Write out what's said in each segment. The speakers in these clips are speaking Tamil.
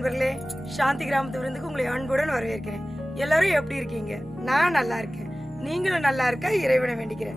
நண்பர்களே சாந்தி கிராமத்து விருந்துக்கு உங்களை அன்புடன் வரவேற்கிறேன். எல்லாரும் எப்படி இருக்கீங்க? நான் நல்லா இருக்கேன். நீங்களும் நல்லா இருக்க இறைவனை வேண்டிக்கிறேன்.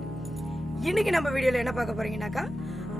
இன்னைக்கு நம்ம வீடியோல என்ன பார்க்க போறீங்கன்னாக்கா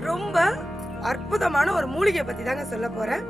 ரொம்ப அற்புதமான ஒரு மூலிகை பத்தி தாங்க சொல்ல போறேன்.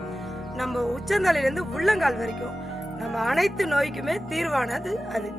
நம்ம உச்சந்தலையிலேருந்து உள்ளங்கால் வரைக்கும் நம்ம அனைத்து நோய்க்குமே தீர்வானது அது.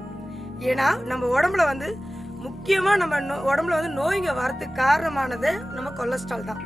ஏன்னா நம்ம உடம்புல வந்து முக்கியமா நம்ம நோ- உடம்புல வந்து நோய்ங்க வரத்துக்கு காரணமானது நம்ம கொலஸ்ட்ரால் தான்.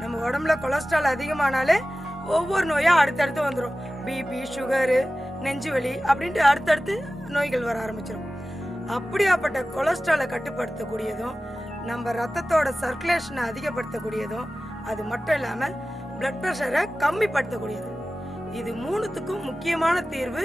நம்ம உடம்புல கொலஸ்ட்ரால் அதிகமானாலே ஒவ்வொரு நோயாக அடுத்தடுத்து வந்துடும் பிபி சுகரு நெஞ்சு வலி அப்படின்ட்டு அடுத்தடுத்து நோய்கள் வர ஆரம்பிச்சிடும் அப்படியாப்பட்ட கொலஸ்ட்ராலை கட்டுப்படுத்தக்கூடியதும் நம்ம ரத்தத்தோட சர்க்குலேஷனை அதிகப்படுத்தக்கூடியதும் அது மட்டும் இல்லாமல் பிளட் ப்ரெஷரை கம்மிப்படுத்தக்கூடியது. இது மூணுத்துக்கும் முக்கியமான தீர்வு.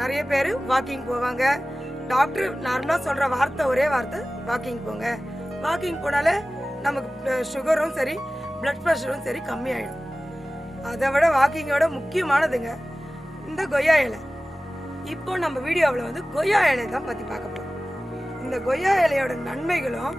நிறைய பேர் வாக்கிங் போவாங்க. டாக்டர் நார்மலாக சொல்கிற வார்த்தை ஒரே வார்த்தை வாக்கிங் போங்க. வாக்கிங் போனாலே நமக்கு சுகரும் சரி பிளட் ப்ரெஷரும் சரி கம்மியாயிடும். அதை விட வாக்கிங்கோட முக்கியமானதுங்க இந்த கொய்யா இலை. இப்போ நம்ம வீடியோவில் வந்து கொய்யா இலை தான் பற்றி பார்க்க போகிறோம் இந்த கொய்யா இலையோட நன்மைகளும்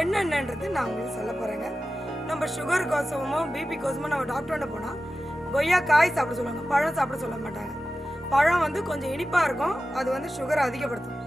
என்னென்னன்றது நான் உங்களுக்கு சொல்ல போகிறேங்க நம்ம சுகர் கோசமோ பிபி கோசமோ நம்ம டாக்டர்கிட்ட போனால் கொய்யா காய் சாப்பிட சொல்லுவாங்க. பழம் சாப்பிட சொல்ல மாட்டாங்க. பழம் வந்து கொஞ்சம் இனிப்பாக இருக்கும். அது வந்து சுகரை அதிகப்படுத்தும்.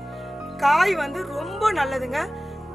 காய் வந்து ரொம்ப நல்லதுங்க.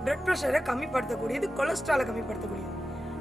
பிளட் ப்ரெஷரை கம்மிப்படுத்தக்கூடியது கொலஸ்ட்ராலை கம்மிப்படுத்தக்கூடியது.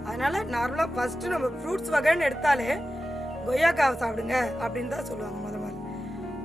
அதனால நார்மலாக ஃபஸ்ட்டு நம்ம ஃப்ரூட்ஸ் வகைன்னு எடுத்தாலே கொய்யாக்காவை சாப்பிடுங்க அப்படின்னு தான் சொல்லுவாங்க முத முதல்ல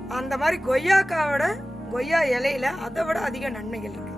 அந்த மாதிரி கொய்யாக்காவோட கொய்யா இலையில அதை விட அதிக நன்மைகள் இருக்கு.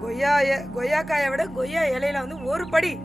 கொய்யா எ- கொய்யாக்காயை விட கொய்யா இலையில வந்து ஒரு படி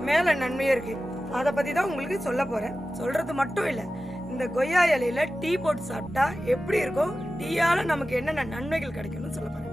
மேலே நன்மையே இருக்கு. அதை பற்றி தான் உங்களுக்கு சொல்ல போகிறேன் சொல்றது மட்டும் இல்லை. இந்த கொய்யா இலையில டீ போட்டு சாப்பிட்டா எப்படி இருக்கும் டீயால் நமக்கு என்னென்ன நன்மைகள் கிடைக்கும்னு சொல்ல போகிறேன்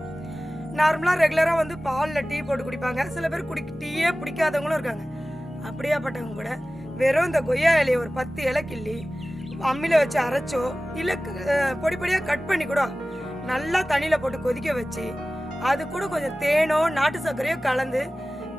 நார்மலாக ரெகுலராக வந்து பாலில் டீ போட்டு குடிப்பாங்க. சில பேர் குடி டீயே பிடிக்காதவங்களும் இருக்காங்க. அப்படியாப்பட்டவங்க கூட வெறும் இந்த கொய்யா இலையை ஒரு பத்து இலை கிள்ளி அம்மியில் வச்சு அரைச்சோ இல்லை பொடி பொடியாக கட் பண்ணி கூட நல்லா தண்ணியில் போட்டு கொதிக்க வச்சு அது கூட கொஞ்சம் தேனோ நாட்டு சர்க்கரையோ கலந்து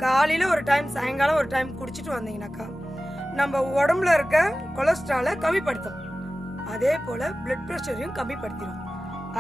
காலையில் ஒரு டைம் சாயங்காலம் ஒரு டைம் குடிச்சிட்டு வந்தீங்கன்னாக்கா நம்ம உடம்புல இருக்க கொலஸ்ட்ராலை கம்மிப்படுத்தும். அதே போல் பிளட் ப்ரெஷரையும் கம்மிப்படுத்திடும்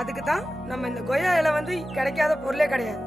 அதுக்கு தான் நம்ம இந்த கொய்யா இலை வந்து கிடைக்காத பொருளே கிடையாது.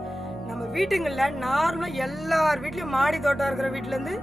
நம்ம வீட்டுங்களில் நார்மலாக எல்லார் வீட்லேயும் மாடி தோட்டம் இருக்கிற வீட்டிலேருந்து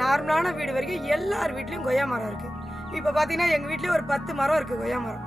நார்மலான வீடு வரைக்கும் எல்லார் வீட்லேயும் கொய்யா மரம் இருக்குது இப்போ பார்த்தீங்கன்னா எங்கள் வீட்லேயும் ஒரு பத்து மரம் இருக்குது கொய்யா மரம்.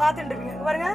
பார்த்துட்டு பாருங்கள் பாருங்க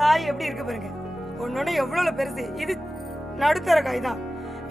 காய் எப்படி இருக்குது பாருங்க. ஒன்று எவ்வளோ பெருசு. இது நடுத்தர காய் தான்.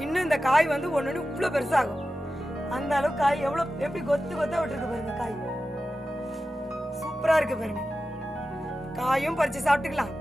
இன்னும் இந்த காய் வந்து ஒன்று இவ்வளோ பெருசாகும். அந்த அளவு காய் எவ்வளோ எப்படி கொத்து கொத்தா விட்டுருக்கு பாருங்க காய். சூப்பராக இருக்குது பாருங்க. காயும் பறித்து சாப்பிட்டுக்கலாம்.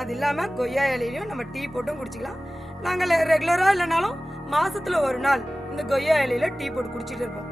அது இல்லாமல் கொய்யா இலையிலையும் நம்ம டீ போட்டும் குடிச்சிக்கலாம். நாங்கள் ரெகுலராக இல்லைனாலும் மாதத்தில் ஒரு நாள் இந்த கொய்யா இலையில டீ போட்டு குடிச்சிட்டு இருப்போம்.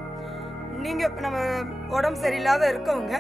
நீங்கள் நம்ம உடம்பு சரியில்லாத இருக்கவங்க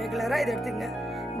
ரெகுலராக இதை எடுத்துங்க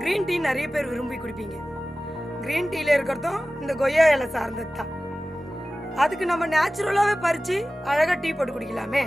க்ரீன் டீ நிறைய பேர் விரும்பி குடிப்பீங்க. க்ரீன் டீல இருக்கிறதும் இந்த கொய்யா இலை சார்ந்தது தான். அதுக்கு நம்ம நேச்சுரலாகவே பறித்து அழகாக டீ போட்டு குடிக்கலாமே.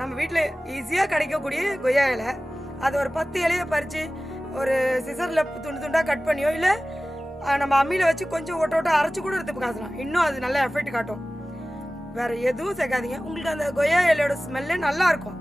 நம்ம வீட்டில் ஈஸியாக கிடைக்கக்கூடிய கொய்யா இலை அது ஒரு பத்து இலையை பறித்து ஒரு சிசரில் துண்டு துண்டாக கட் பண்ணியோ இல்லை நம்ம அம்மியில் வச்சு கொஞ்சம் ஓட்ட ஒட்ட அரைச்சி கூட எடுத்து காசலாம் இன்னும் அது நல்ல எஃபெக்ட் காட்டும். வேற எதுவும் சேர்க்காதீங்க. உங்களுக்கு அந்த கொய்யா இலையோட ஸ்மெல்லே நல்லா இருக்கும்.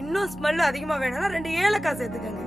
இன்னும் ஸ்மெல்லு அதிகமாக வேணும்னா ரெண்டு ஏலக்காய் சேர்த்துக்கோங்க.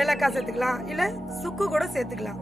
ஏலக்காய் சேர்த்துக்கலாம். இல்லை சுக்கு கூட சேர்த்துக்கலாம்.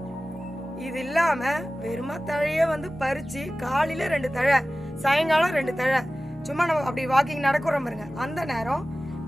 இது இல்லாமல் வெறுமா தழையே வந்து பறித்து காலையில் ரெண்டு தழை சாயங்காலம் ரெண்டு தழை. சும்மா நம்ம அப்படி வாக்கிங் நடக்கிறோம் பாருங்க. அந்த நேரம்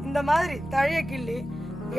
இந்த மாதிரி தழையை கிள்ளி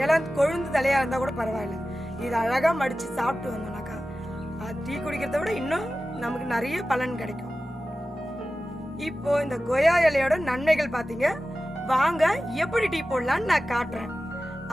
இளம் கொழுந்து தலையாக இருந்தால் கூட பரவாயில்ல. இது அழகாக மடித்து சாப்பிட்டு வந்தோம்னாக்கா அது டீ குடிக்கிறத விட இன்னும் நமக்கு நிறைய பலன் கிடைக்கும். இப்போ இந்த கொய்யா இலையோட நன்மைகள் பார்த்தீங்க வாங்க எப்படி டீ போடலாம்னு நான் காட்டுறேன்.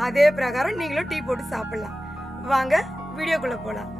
அதே பிரகாரம் நீங்களும் டீ போட்டு சாப்பிடலாம். வாங்க வீடியோக்குள்ள போலாம்.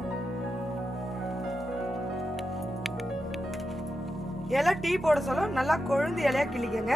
இலை டீ போட சொல்ல நல்லா கொழுந்து இலையா கிளிக்கங்க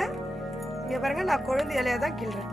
இங்கே பாருங்க நான் கொழுந்து இலையா தான் கிள்றேன்.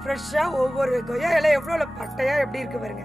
ஃப்ரெஷ்ஷாக ஒவ்வொரு கொய்யா இலை எவ்வளோ பட்டையா எப்படி இருக்கு பாருங்க.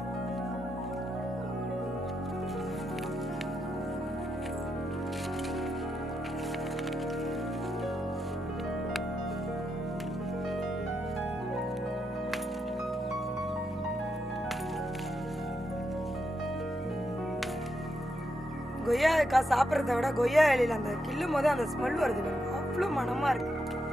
சாப்பிட்றத விட கொய்யா இலையில் அந்த கிள்ளும் போது அந்த ஸ்மெல் வருது பாருங்க. அவ்வளோ மனமாக இருக்கு.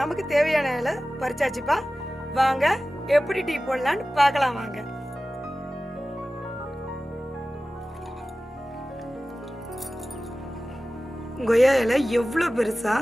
நமக்கு தேவையான இலை பறிச்சாச்சுப்பா. வாங்க எப்படி டீ போடலான்னு பார்க்கலாம் வாங்க. கொய்யா இலை எவ்வளோ பெருசா?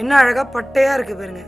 என்ன அழகா பட்டையா இருக்கு பாருங்க.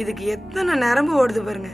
இதுக்கு எத்தனை நரம்பு ஓடுது பாருங்க.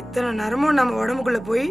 இத்தனை நரம்பும் நம்ம உடம்புக்குள்ள போய்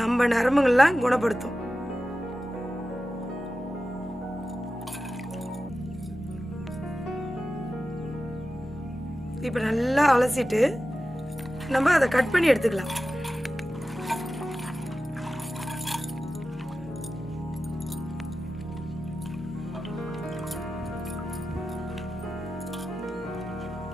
நம்ம நரம்புகள்லாம் குணப்படுத்தும். இப்போ நல்லா அலசிட்டு நம்ம அதை கட் பண்ணி எடுத்துக்கலாம்.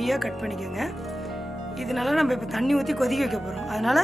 பொடியாக கட் பண்ணிக்கோங்க. இதனால நம்ம இப்போ தண்ணி ஊற்றி கொதிக்க வைக்க போகிறோம் அதனால்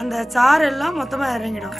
அந்த சாரெல்லாம் மொத்தமாக இறங்கிடும்.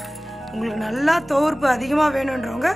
உங்களுக்கு நல்லா தோர்ப்பு அதிகமாக வேணுன்றவங்க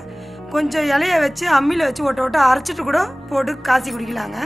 கொஞ்சம் இலைய வச்சு அம்மியில் வச்சு ஒட்ட ஒட்ட அரைச்சிட்டு கூட போட்டு காசி குடிக்கலாங்க.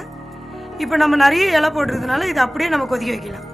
இப்போ நம்ம நிறைய இலை போட்டுறதுனால இதை அப்படியே நம்ம கொதிக்க வைக்கலாம்.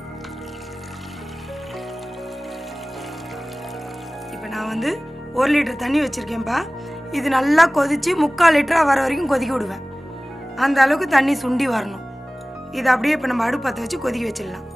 இப்போ நான் வந்து ஒரு லிட்டர் தண்ணி வச்சுருக்கேன்ப்பா இது நல்லா கொதித்து முக்கால் லிட்டராக வர வரைக்கும் கொதிக்க விடுவேன். அந்த அளவுக்கு தண்ணி சுண்டி வரணும். இதை அப்படியே இப்போ நம்ம அடுப்பு பற்ற வச்சு கொதிக்க வச்சிடலாம்.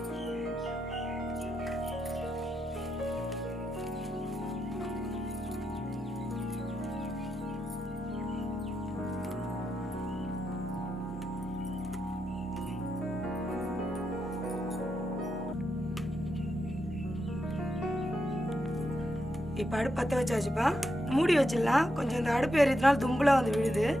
இப்போ அடுப்பு பற்ற வச்சாச்சுப்பா. மூடி வச்சிடலாம். கொஞ்சம் இந்த அடுப்பு எரியதுனால தும்பலாக வந்து விழுது.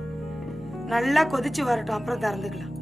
நல்லா கொதிச்சு வரட்டும். அப்புறம் திறந்துக்கலாம்.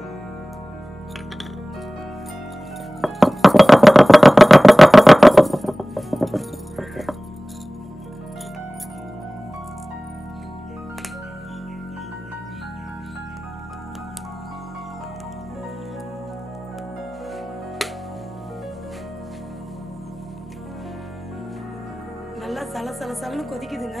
நல்லா சல சல சலன்னு கொதிக்குதுங்க.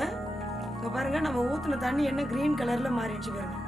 இங்கே பாருங்க நம்ம ஊற்றின தண்ணி என்ன கிரீன் கலரில் மாறிடுச்சு பாருங்கள்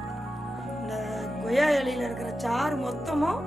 இந்த கொய்யா இலையில இருக்கிற சாறு மொத்தமும்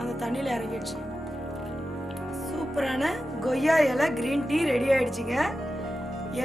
அந்த தண்ணியில் இறங்கிடுச்சு. சூப்பரான கொய்யா இலை க்ரீன் டீ ரெடி ஆகிடுச்சிங்க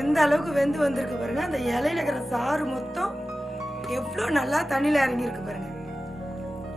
எந்த அளவுக்கு வெந்து வந்திருக்கு பாருங்கள் அந்த இலையில இருக்கிற சாறு மொத்தம் எவ்வளோ நல்லா தண்ணியில் இறங்கியிருக்கு பாருங்க.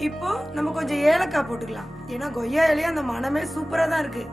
இப்போது நம்ம கொஞ்சம் ஏலக்காய் போட்டுக்கலாம். ஏன்னா கொய்யா இலையே அந்த மனமே சூப்பராக தான் இருக்குது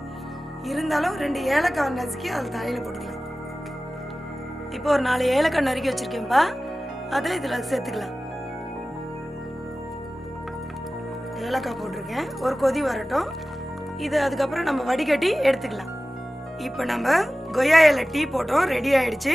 இருந்தாலும் ரெண்டு ஏலக்காய் நசுக்கி அதில் தலையில் போட்டுக்கலாம். இப்போ ஒரு நாலு ஏலக்காய் நறுக்கி வச்சுருக்கேன்ப்பா. அதை இதில் சேர்த்துக்கலாம். ஏலக்காய் போட்டிருக்கேன். ஒரு கொதி வரட்டும். இது அதுக்கப்புறம் நம்ம வடிகட்டி எடுத்துக்கலாம். இப்போ நம்ம கொய்யா இலை டீ போட்டோம். ரெடி ஆயிடுச்சு.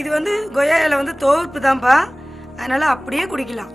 இது வந்து கொய்யா இலை வந்து தோப்பு தான்ப்பா. அதனால் அப்படியே குடிக்கலாம்.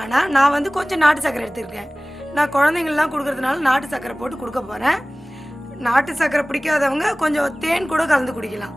ஆனால் நான் வந்து கொஞ்சம் நாட்டு சக்கரை எடுத்துருக்கேன். நான் குழந்தைங்கள்லாம் கொடுக்குறதுனால நாட்டு சக்கரை போட்டு கொடுக்க போகிறேன் நாட்டு சக்கரை பிடிக்காதவங்க கொஞ்சம் தேன் கூட கலந்து குடிக்கலாம்.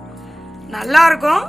நல்லா இருக்கும்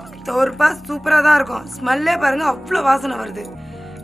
சூப்பராக தான் இருக்கும். ஸ்மெல்லே பாருங்கள் அவ்வளோ வாசனை வருது.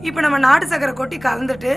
இப்போ நம்ம நாட்டு சக்கரை கொட்டி கலந்துட்டு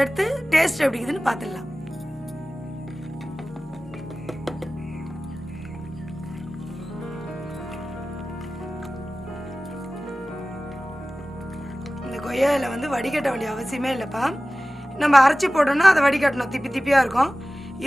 எடுத்து டேஸ்ட் எப்படி இருக்குதுன்னு பார்த்துடலாம். இந்த கொய்யாவில் வந்து வடிகட்ட வேண்டிய அவசியமே இல்லைப்பா. நம்ம அரைச்சி போட்டோம்னா அதை வடிகட்டணும். திப்பி திப்பியாக இருக்கும்.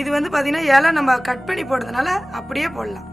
இது வந்து பார்த்திங்கன்னா இலை நம்ம கட் பண்ணி போடுறதுனால அப்படியே போடலாம்.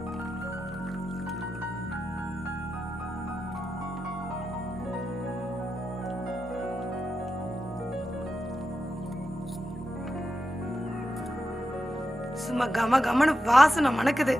சும்மா கம கமனு வாசனை மணக்குது.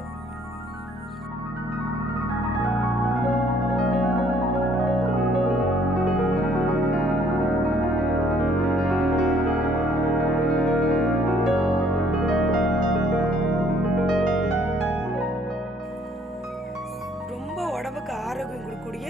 ரொம்ப உடம்புக்கு ஆரோக்கியம் கொடுக்கக்கூடிய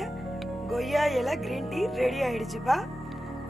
கொய்யா இலை க்ரீன் டீ ரெடி ஆயிடுச்சுப்பா.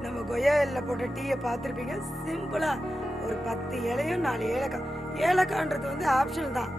நம்ம கொய்யா இலையில் போட்ட டீயை பார்த்துருப்பீங்க. சிம்பிளாக ஒரு பத்து இலையும் நாலு ஏலக்காய். ஏலக்காய்ன்றது வந்து ஆப்ஷனல் தான்.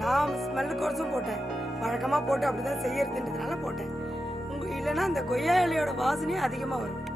நான் ஸ்மெல் கோர்ஸும் போட்டேன். வழக்கமாக போட்டு அப்படி தான் செய்யறதுன்றதுனால போட்டேன். உங்க இல்லைன்னா இந்த கொய்யா இலையோட வாசனையும் அதிகமாக வரும்.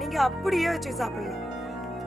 நீங்கள் அப்படியே வச்சு சாப்பிடலாம்.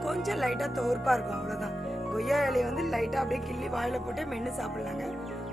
கொஞ்சம் லைட்டாக தோற்பாக இருக்கும் அவ்வளோதான் கொய்யா இலையை வந்து லைட்டாக அப்படியே கிள்ளி வாயில் போட்டு மென்று சாப்பிட்லாங்க.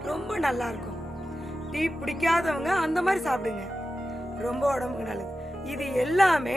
ரொம்ப நல்லாயிருக்கும் டீ பிடிக்காதவங்க அந்த மாதிரி சாப்பிடுங்க. ரொம்ப உடம்புக்கு நல்லது. இது எல்லாமே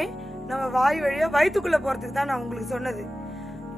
நம்ம வாய் வழியாக வயிற்றுக்குள்ளே போகிறதுக்கு தான் நான் உங்களுக்கு சொன்னது.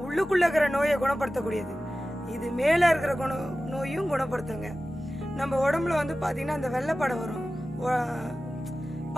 உள்ளுக்குள்ளே இருக்கிற நோயை குணப்படுத்தக்கூடியது. இது மேலே இருக்கிற குண நோயும் குணப்படுத்துங்க. நம்ம உடம்புல வந்து பார்த்தீங்கன்னா அந்த வெள்ளைப்படம் வரும்.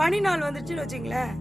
பனி நாள் வந்துச்சுன்னு வச்சிங்களேன்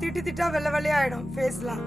திட்டு திட்டா வெள்ளை வெள்ளையாயிடும் ஃபேஸ்லாம்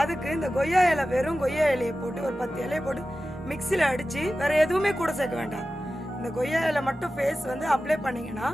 அதுக்கு இந்த கொய்யா இலை வெறும் கொய்யா இலையை போட்டு ஒரு பத்து இலையை போட்டு மிக்சியில் அடித்து வேற எதுவுமே கூட சேர்க்க வேண்டாம். இந்த கொய்யா இலை மட்டும் ஃபேஸ் வந்து அப்ளை பண்ணிங்கன்னா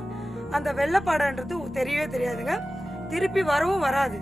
அந்த வெள்ளைப்பாடன்றது தெரியவே தெரியாதுங்க. திருப்பி வரவும் வராது.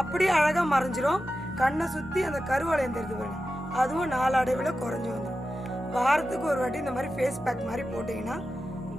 அப்படியே அழகாக மறைஞ்சிரும். கண்ணை சுற்றி அந்த கருவளையம் தெரிஞ்சு பாருங்க. அதுவும் நாளடைவில் குறைஞ்சி வந்துடும். வாரத்துக்கு ஒரு வாட்டி இந்த மாதிரி ஃபேஸ் பேக் மாதிரி போட்டிங்கன்னா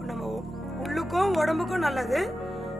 நம்ம உ- உள்ளுக்கும் உடம்புக்கும் நல்லது.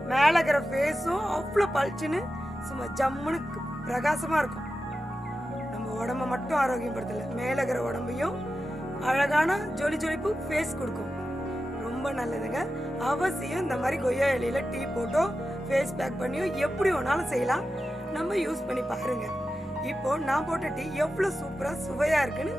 மேலே இருக்கிற ஃபேஸும் அவ்வளோ பளிச்சுன்னு சும்மா ஜம்முன்னு பிரகாசமாக இருக்கும். நம்ம உடம்ப மட்டும் ஆரோக்கியப்படுத்தலை. மேலே இருக்கிற உடம்பையும் அழகான ஜொலி ஜொலிப்பு ஃபேஸ் கொடுக்கும். ரொம்ப நல்லதுங்க. அவசியம் இந்த மாதிரி கொய்யா இலையில் டீ போட்டோ ஃபேஸ் பேக் பண்ணியோ எப்படி வேணாலும் செய்யலாம். நம்ம யூஸ் பண்ணி பாருங்க. இப்போ நான் போட்ட டீ எவ்வளோ சூப்பராக சுவையாக இருக்குன்னு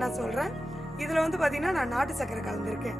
நான் சொல்கிறேன் இதில் வந்து பார்த்திங்கன்னா நான் நாட்டு சக்கரை கலந்துருக்கேன்.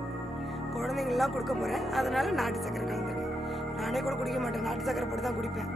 குழந்தைங்கள்லாம் கொடுக்க போகிறேன் அதனால நாட்டு சக்கரை கலந்துருக்கேன். நானே கூட குடிக்க மாட்டேன். நாட்டு சக்கரை போட்டு தான் குடிப்பேன்.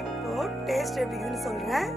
இப்போ டேஸ்ட் எப்படி இருக்குதுன்னு சொல்கிறேன்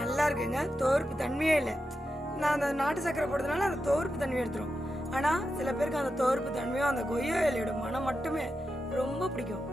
நல்லா இருக்குங்க. தோர்ப்பு தன்மையே இல்லை. நான் அந்த நாட்டு சக்கரை போடுறதுனால அந்த தோர்ப்பு தன்மையை எடுத்துரும். ஆனால் சில பேருக்கு அந்த தோர்ப்பு தன்மையும் அந்த கொய்யா இலையோட மனம் மட்டுமே ரொம்ப பிடிக்கும்.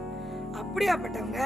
அப்படியாப்பட்டவங்க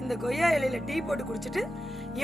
இந்த கொய்யா இலையில டீ போட்டு குடிச்சிட்டு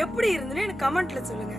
எப்படி இருந்துன்னு எனக்கு கமெண்ட்ல சொல்லுங்க.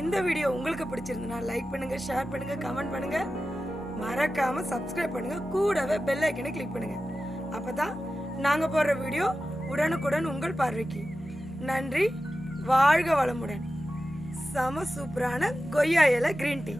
இந்த வீடியோ உங்களுக்கு பிடிச்சிருந்தனா லைக் பண்ணுங்க ஷேர் பண்ணுங்க கமெண்ட் பண்ணுங்க. மறக்காம சப்ஸ்கிரைப் பண்ணுங்க கூடவே பெல் ஐக்கனை கிளிக் பண்ணுங்க. அப்பதான் நாங்க போடுற வீடியோ உடனுக்குடன் உங்கள் பார்வைக்கு. நன்றி வாழ்க வளமுடன். செம சூப்பரான கொய்யா இலை கிரீன் டீ